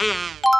Mm-hmm.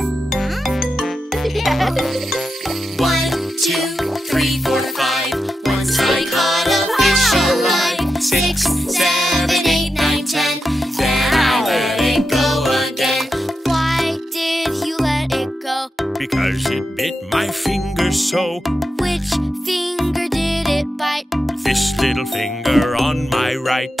because it bit my finger so. Which finger did it bite? This little finger on my right.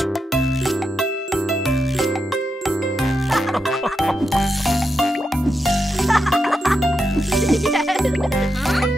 yes.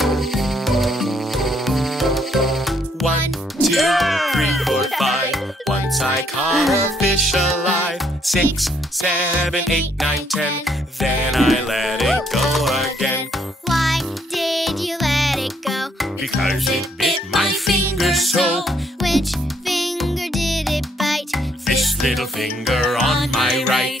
fish alive. Six, seven, eight, nine, ten. Then I let it go again. Why did you let it go? Because it bit my finger so. Which finger did it bite? This little finger on my right.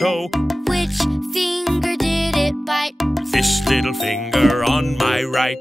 so. Which finger did it bite? This little finger on my right.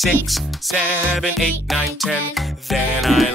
six, seven, eight, nine, ten. Then I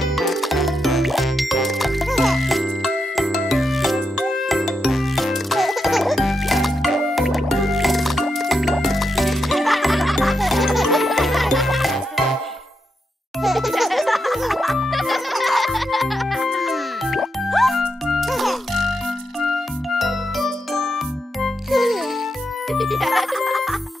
yeah.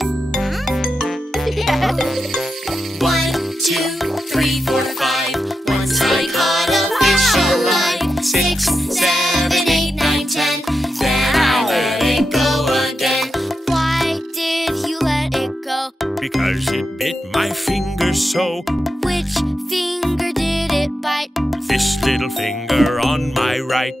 middle finger on my right.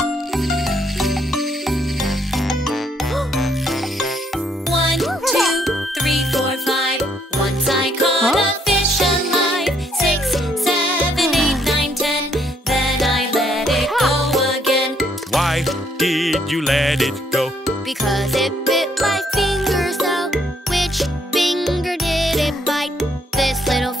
this little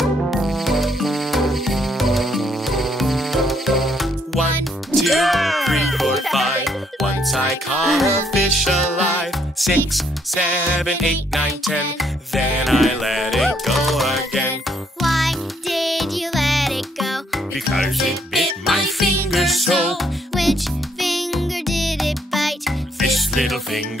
because it bit my finger so. Which finger did it bite? This little finger.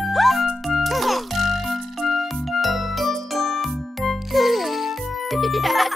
yeah.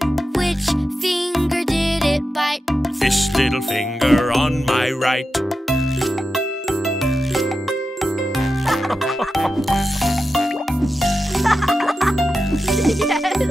So. Which finger did it bite? This little finger on my right.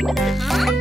One,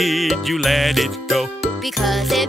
did you let it go? Because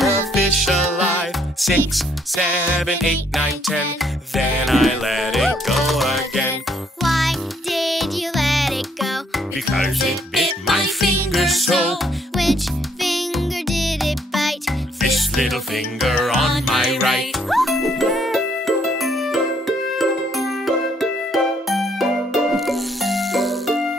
caught a fish alive. Six, seven, eight, nine, ten. Then I let it go again. Why did you let it go? Because it bit my finger so. Which finger did it bite? This little finger on my right.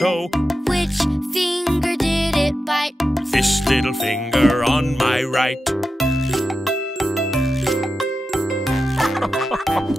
So. Which finger did it bite? This little finger on my right.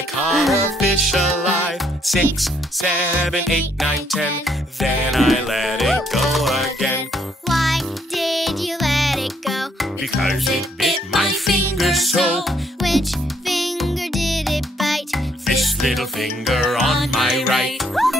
I caught a fish alive. Six, seven, eight, nine, ten. Then I let it go again. Why did you let it go? Because it bit my finger so. Which finger did it bite? This little finger on my right.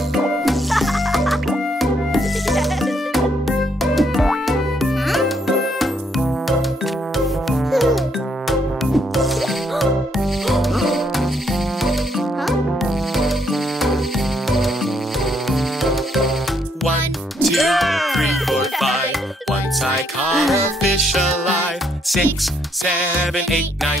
seven, eight, nine.